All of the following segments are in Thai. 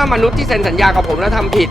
ามนุษย์ที่เซ็นสัญญากับผมแล้วทำผิด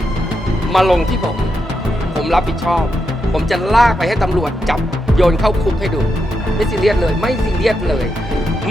มาลงที่ผม ผมรับผิดชอบ ผมจะลากไปให้ตำรวจจับโยนเข้าคุกให้ดู ไม่ซีเรียสเลย ไม่ซีเรียสเลย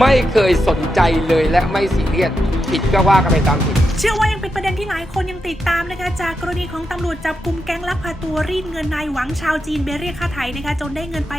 ไม่เคยสนใจเลยและไม่ซีเรียสผิดก็ว่ากันไปตามผิด เชื่อว่ายังเป็นประเด็นที่หลายคนยังติดตามนะคะจากกรณีของตำรวจจับกลุ่มแก๊งลักพาตัวรีดเงินนายหวังชาวจีนไปเรียกค่าไถ่นะคะจนได้เงินไป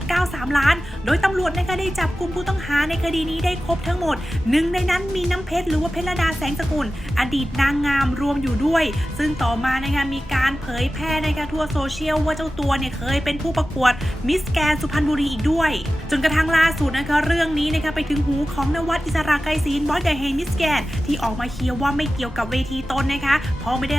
3.93 ล้าน โดยตำรวจนะคะได้จับกลุ่มผู้ต้องหาในคดีนี้ได้ครบทั้งหมดหนึ่งในนั้นมีน้ำเพชรหรือว่าเพชรดาแสงสกุล อดีตนางงามรวมอยู่ด้วย ซึ่งต่อมานะคะมีการเผยแพร่นะคะทั่วโซเชียลว่าเจ้าตัวเนี่ยเคยเป็นผู้ประกวดมิสแกนสุพรรณบุรีอีกด้วย จนกระทั่งล่าสุดนะคะเรื่องนี้นะคะไปถึงหูของนวัดอิสราไกรศีลบอสใหญ่แห่งมิสแกนที่ออกมาเคลียร์ว่าไม่เกี่ยวกับเวทีตนนะคะเพราะไม่ได้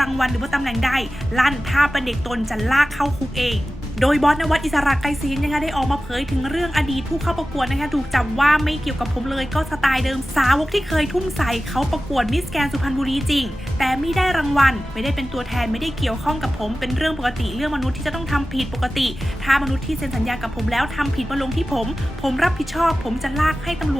รางวัลหรือว่าตำแหน่งใดลั่นถ้าเป็นเด็กตนจะลากเข้าคุกเอง โดยบอสนวัดอิสระไกรศีลนะคะได้ออกมาเผยถึงเรื่องอดีตผู้เข้าประกวดนะคะถูกจับว่าไม่เกี่ยวกับผมเลยก็สไตล์เดิมสาวกที่เคยทุ่มใส่เขาประกวดมิสแกนสุพรรณบุรีจริง แต่ไม่ได้รางวัล ไม่ได้เป็นตัวแทนไม่ได้เกี่ยวข้องกับผมเป็นเรื่องปกติเรื่องมนุษย์ที่จะต้องทำผิดปกติ ถ้ามนุษย์ที่เซ็นสัญญากับผมแล้วทำผิดมาลงที่ผม ผมรับผิดชอบ ผมจะลากให้ตำร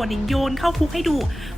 วจเนี่ยโยนเข้าคุกให้ดู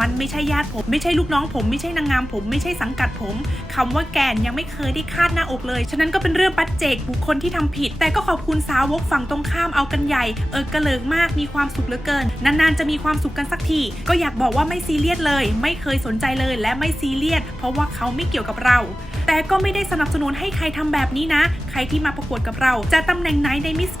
มันไม่ใช่ญาติผม ไม่ใช่ลูกน้องผมไม่ใช่นางงามผมไม่ใช่สังกัดผมคำว่าแกนยังไม่เคยได้คาดหน้าอกเลย ฉะนั้นก็เป็นเรื่องปัจเจกบุคคลที่ทำผิด แต่ก็ขอบคุณสาวกฝั่งตรงข้ามเอากันใหญ่ เออกระเลิกมากมีความสุขเหลือเกิน นานๆจะมีความสุขกันสักที ก็อยากบอกว่าไม่ซีเรียสเลย ไม่เคยสนใจเลยและไม่ซีเรียสเพราะว่าเขาไม่เกี่ยวกับเรา แต่ก็ไม่ได้สนับสนุนให้ใครทำแบบนี้นะ ใครที่มาประกวดกับเรา จะตำแหน่งไหนในมิสแ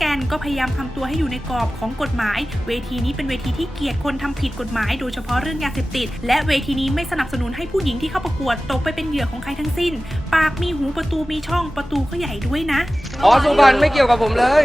กนก็พยายามทำตัวให้อยู่ในกรอบของกฎหมาย เวทีนี้เป็นเวทีที่เกลียดคนทำผิดกฎหมาย โดยเฉพาะเรื่องยาเสพติด และเวทีนี้ไม่สนับสนุนให้ผู้หญิงที่เข้าประกวดตกไปเป็นเหยื่อของใครทั้งสิ้น ปากมีหูประตูมีช่องประตูก็ใหญ่ด้วยนะ อ๋อสุพรรณไม่เกี่ยวกับผมเลย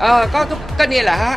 เออก็ทุกก็นี่แหละฮะ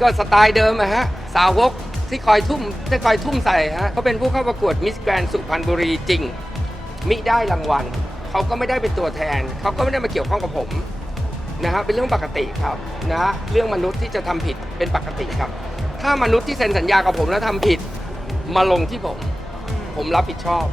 ก็สไตล์เดิมอะฮะ สาวกที่คอยทุ่มที่คอยทุ่มใส่ฮะเขาเป็นผู้เข้าประกวดมิสแกรนสุพรรณบุรีจริง มิได้รางวัลเขาก็ไม่ได้เป็นตัวแทนเขาก็ไม่ได้มาเกี่ยวข้องกับผมนะฮะเป็นเรื่องปกติครับนะเรื่องมนุษย์ที่จะทำผิดเป็นปกติครับ ถ้ามนุษย์ที่เซ็นสัญญากับผมแล้วทำผิดมาลงที่ผม ผมรับผิดชอบ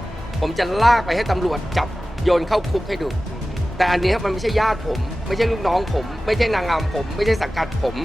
ผมจะลากไปให้ตำรวจจับโยนเข้าคุกให้ดู แต่อันนี้มันไม่ใช่ญาติผม ไม่ใช่ลูกน้องผม ไม่ใช่นางงามผม ไม่ใช่สังกัดผม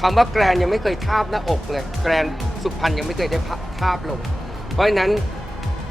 คำว่าแกรนยังไม่เคยทาบหน้าอกเลย แกรนสุพรรณยังไม่เคยได้ทาบลง เพราะฉะนั้น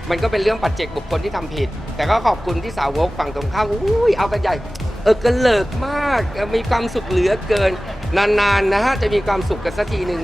มันก็เป็นเรื่องปัจเจกบุคคลที่ทำผิด แต่ก็ขอบคุณที่สาวกฝั่งตรงข้ามอุ้ยเอากันใหญ่เออกระเลิกมากมีความสุขเหลือเกิน นานๆนะฮะจะมีความสุขกันสักทีหนึ่ง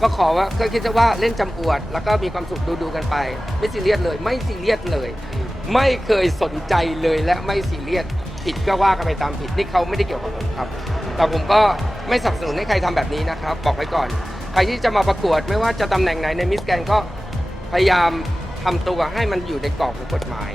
ก็ขอว่าก็คิดว่าเล่นจำอวด แล้วก็มีความสุขดูๆกันไป ไม่ซีเรียสเลย ไม่ซีเรียสเลย ไม่เคยสนใจเลยและไม่ซีเรียสผิดก็ว่ากันไปตามผิดนี่เขาไม่ได้เกี่ยวกับผมครับ แต่ผมก็ไม่สนับสนุนให้ใครทำแบบนี้นะครับ บอกไว้ก่อน ใครที่จะมาประกวดไม่ว่าจะตำแหน่งไหนในมิสแกนก็พยายาม ทำตัวให้มันอยู่ในกรอบของกฎหมาย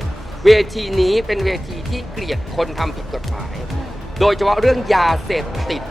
เวทีนี้เป็นเวทีที่เกลียดคนทำผิดกฎหมาย โดยเฉพาะเรื่องยาเสพติด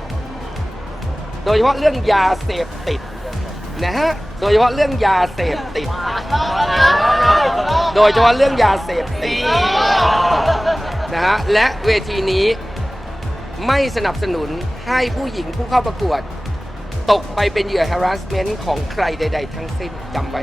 โดยเฉพาะเรื่องยาเสพติดนะฮะ โดยเฉพาะเรื่องยาเสพติด โดยเฉพาะเรื่องยาเสพติดนะฮะ และเวทีนี้ไม่สนับสนุนให้ผู้หญิงผู้เข้าประกวด ตกไปเป็นเหยื่อ harassment ของใครใด ๆ ทั้งสิ้นจำไว้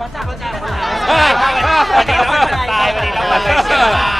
วันนี้เรามาสไตล์วันนี้เรามาสไต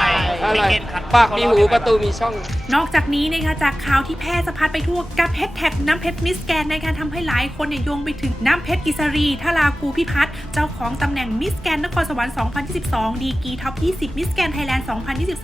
ล์อะไรมีเกณฑ์ขัด ปากมีหูประตูมีช่อง นอกจากนี้นะคะจากข่าวที่แพร่สะพัดไปทั่วกับแฮชแท็กน้ำเพชรมิสแกนในการทำให้หลายคนเนี่ยโยงไปถึงน้ำเพชรอิสรีทลากูพิพัฒน์เจ้าของตำแหน่งมิสแกนนครสวรรค์ 2022 ดีกีท็อป 20 มิสแกนไทยแลนด์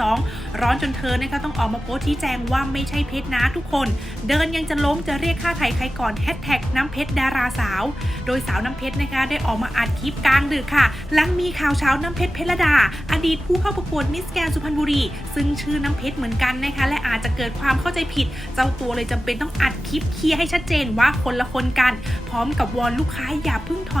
2022 ร้อนจนเธอนะคะต้องออกมาโพสต์ชี้แจงว่าไม่ใช่เพชรนะทุกคน เดินยังจะล้มจะเรียกค่าไถ่ใครก่อนแฮชแท็กน้ำเพชรดาราสาว โดยสาวน้ำเพชรนะคะได้ออกมาอัดคลิปกลางดึกค่ะ หลังมีข่าวเช้าน้ำเพชรเพชรดา อดีตผู้เข้าประกวดมิสแกนสุพรรณบุรี ซึ่งชื่อน้ำเพชรเหมือนกันนะคะ และอาจจะเกิดความเข้าใจผิด เจ้าตัวเลยจำเป็นต้องอัดคลิปเคลียร์ให้ชัดเจนว่าคนละคนกัน พร้อมกับวอนลูกค้าอย่าเพิ่งถอ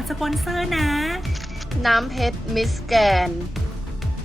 นสปอนเซอร์นะ น้ำเพชรมิสแกน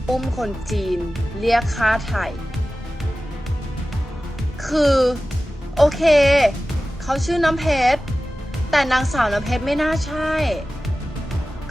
อุ้มคนจีน เรียกค่าไถ่คือ โอเค เขาชื่อน้ำเพชร แต่นางสาวน้ำเพชรไม่น่าใช่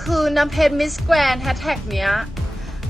คือน้ำเพชรมิสแกรนแฮชแท็กเนี้ย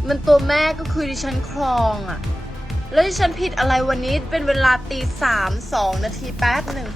มันตัวแม่ก็คือดิฉันครองอะ แล้วดิฉันผิดอะไรวันนี้เป็นเวลาตีสามสองนาทีแป๊บหนึ่ง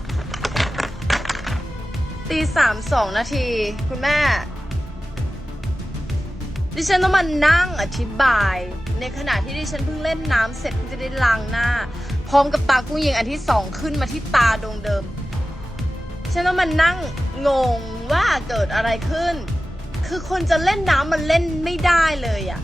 ตีสามสองนาที คุณแม่ ดิฉันต้องมานั่งอธิบาย ในขณะที่ดิฉันเพิ่งเล่นน้ำเสร็จเพิ่งจะได้ล้างหน้า พร้อมกับตากุ้งยิงอันที่สองขึ้นมาที่ตาดวงเดิม ฉันต้องมานั่งงงว่าเกิดอะไรขึ้น คือคนจะเล่นน้ำมันเล่นไม่ได้เลยอะ่ะ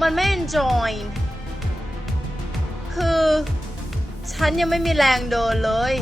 มันไม่ enjoy คือ ฉันยังไม่มีแรงเดินเลย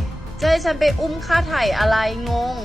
จะให้ฉันไปอุ้มค่าถ่ายอะไรงง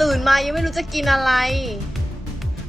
ตื่นมายังไม่รู้จะกินอะไร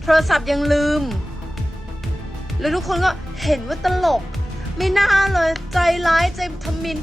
โทรศัพท์ยังลืม แล้วทุกคนก็เห็นว่าตลก ไม่น่าเลย ใจร้ายใจทมิน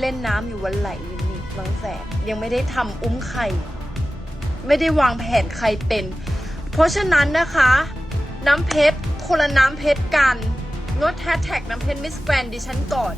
เล่นน้ำอยู่วันไหลยนี่บางแสนยังไม่ได้ทำอุ้มไข่ ไม่ได้วางแผนใครเป็น เพราะฉะนั้นนะคะ น้ำเพชรคนละน้ำเพชรกัน งดแฮชแท็กน้ำเพชรมิสแกรนดิฉันก่อน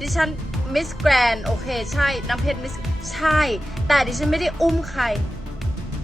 ดิฉันมิสแกรนโอเคใช่น้ำเพชรมิสใช่ แต่ดิฉันไม่ได้อุ้มใคร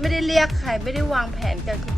ไม่ได้เรียกใคร ไม่ได้วางแผนกันคือ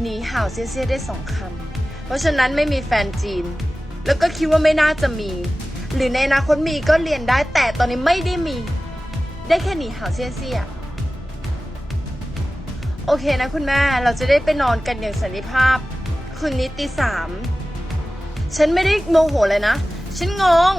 หนีห่าวเซี่ยๆได้สองคำเพราะฉะนั้นไม่มีแฟนจีน แล้วก็คิดว่าไม่น่าจะมี หรือในอนาคตมีก็เรียนได้แต่ตอนนี้ไม่ได้มี ได้แค่หนีห่าวเซี่ยๆโอเคนะคุณแม่ เราจะได้ไปนอนกันอย่างสันติภาพ คืนนี้ตีสาม ฉันไม่ได้โมโหเลยนะ ฉันงง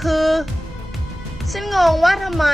คือ ฉันงงว่าทำไม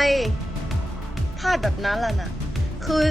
พลาดแบบนั้นล่ะนะคือ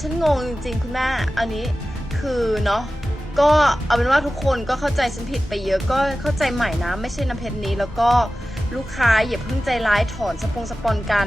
ฉันงงจริงๆคุณแม่ อันนี้คือเนาะ ก็เอาเป็นว่าทุกคนก็เข้าใจฉันผิดไปเยอะ ก็เข้าใจใหม่นะ ไม่ใช่น้ำเพชรนี้ แล้วก็ลูกค้าอย่าเพิ่งใจร้ายถอนสปงสปอนกัน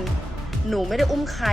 หนูไม่ได้อุ้มใคร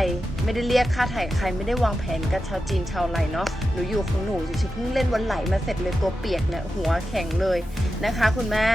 ไม่ได้เรียกค่าถ่ายใคร ไม่ได้วางแผนกับชาวจีนชาวไรเนาะหนูอยู่ของหนูเฉยๆเพิ่งเล่นวันไหลมาเสร็จเลยตัวเปียกเนี่ยหัวแข็งเลยนะคะ คุณแม่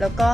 แล้วก็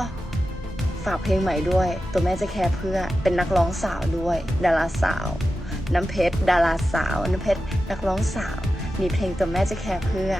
ฝากเพลงใหม่ด้วย ตัวแม่จะแคร์เพื่อเป็นนักร้องสาวด้วย ดาราสาว น้ำเพชรดาราสาว น้ำเพชรนักร้องสาว มีเพลงตัวแม่จะแคร์เพื่อ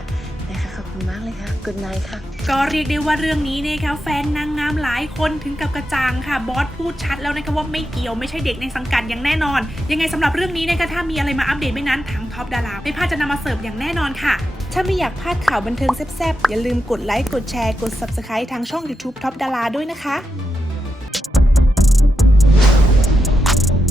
นะคะขอบคุณมากเลยค่ะกุดไนค่ะ ก็เรียกได้ว่าเรื่องนี้นะคะแฟนนางงามหลายคนถึงกับกระจ่างค่ะบอสพูดชัดแล้วนะคะว่าไม่เกี่ยวไม่ใช่เด็กในสังกัดอย่างแน่นอน ยังไงสำหรับเรื่องนี้นะคะถ้ามีอะไรมาอัปเดตไม่นั้นทางท็อปดาราไม่พลาดจะนำมาเสิร์ฟอย่างแน่นอนค่ะ ถ้าไม่อยากพลาดข่าวบันเทิงแซ่บๆอย่าลืมกดไลค์กดแชร์กด subscribe ทางช่อง YouTube ท็อปดาราด้วยนะคะ